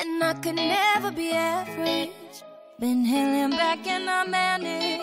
And I could never be average. Been hailing back and I managed.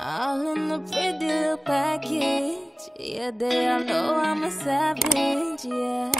All in the pretty little package. Yeah, they all know I'm a savage. Yeah.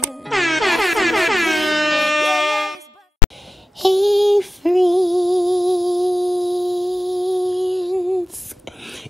Hey friends!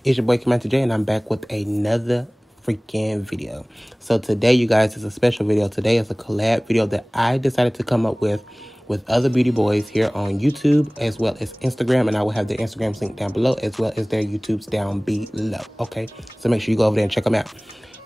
It's your boy Kimantii Jae and I'm back with another freaking video. So today you guys is a special video. Today is a collab video that I decided to come up with with other beauty boys here on YouTube as well as Instagram and I will have their Instagrams linked down below as well as their YouTubes down below. Okay, so make sure you go over there and check them out.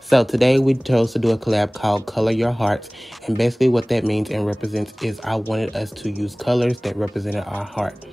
So today we chose to do a collab called Color Your Hearts. And basically what that means and represents is I wanted us to use colors that represented our heart.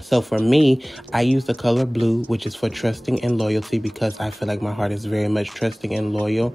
So for me, I use the color blue, which is for trusting and loyalty because I feel like my heart is very much trusting and loyal.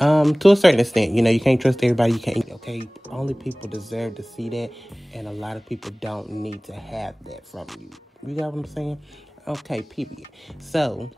Um, to a certain extent, you know, you can't trust everybody. You can't, okay? Only people deserve to see that, and a lot of people don't need to have that from you. You got what I'm saying? Okay, period. So,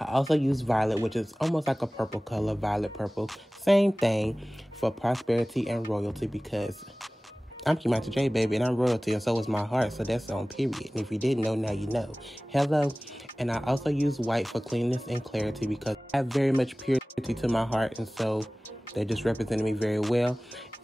I also use violet, which is almost like a purple color, violet purple. Same thing for prosperity and royalty because I'm Kimantii Jae, baby, and I'm royalty, and so is my heart. So that's on period. And if you didn't know, now you know. Hello. And I also use white for cleanness and clarity because I have very much purity to my heart, and so they just represented me very well.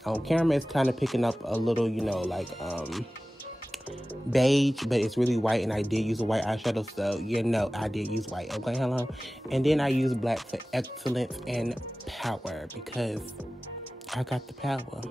On camera, it's kind of picking up a little, you know, like um beige, but it's really white, and I did use a white eyeshadow, so you know I did use white. Okay, hello. And then I use black for excellence and power because I got the power.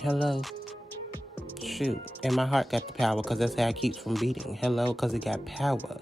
Hello. Shoot. And my heart got the power because that's how it keeps from beating. Hello, because it got power.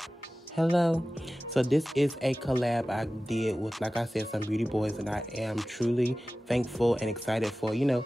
Hello. So this is a collab I did with, like I said, some beauty boys, and I am truly thankful and excited for, you know,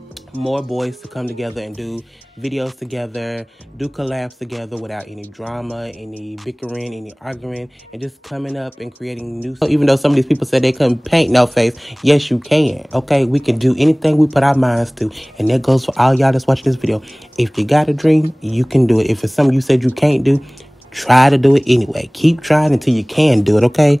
more boys to come together and do videos together, do collabs together without any drama, any bickering, any arguing, and just coming up and creating new. So even though some of these people said they couldn't paint no face, yes, you can. Okay, we can do anything we put our minds to, and that goes for all y'all that's watching this video. If you got a dream, you can do it. If it's something you said you can't do, try to do it anyway. Keep trying until you can do it. Okay.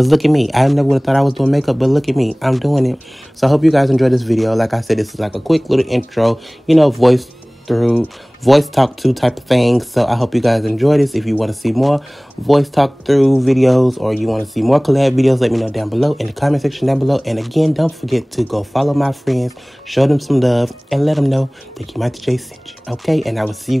Because look at me. I never would have thought I was doing makeup, but look at me. I'm doing it. So I hope you guys enjoyed this video. Like I said, this is like a quick little intro, you know, voice through voice talk to type of thing. So I hope you guys enjoy this. If you want to see more voice talk through videos or you want to see more collab videos, let me know down below in the comment section down below. And again, don't forget to go follow my friends, show them some love, and let them know that Kimantii Jae sent you. Okay, and I will see you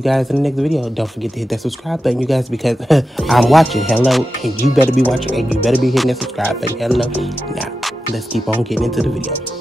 guys in the next video. Don't forget to hit that subscribe button, you guys, because I'm watching. Hello, and you better be watching, and you better be hitting that subscribe button. Hello. Now, let's keep on getting into the video.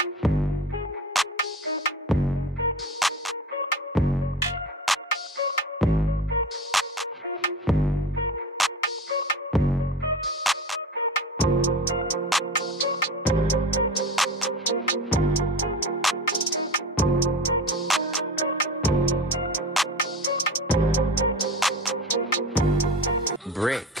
Brick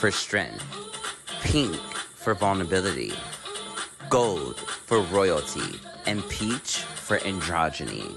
for strength, pink for vulnerability, gold for royalty, and peach for androgyny.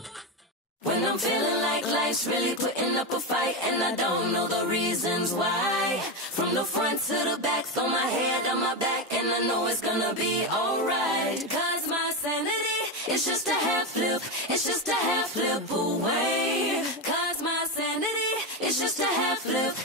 When I'm feeling like life's really putting up a fight and I don't know the reasons why. From the front to the back, throw my head on my back and I know it's gonna be alright. Cause my sanity is just a half flip, it's just a half flip away. Cause my sanity is just a half flip.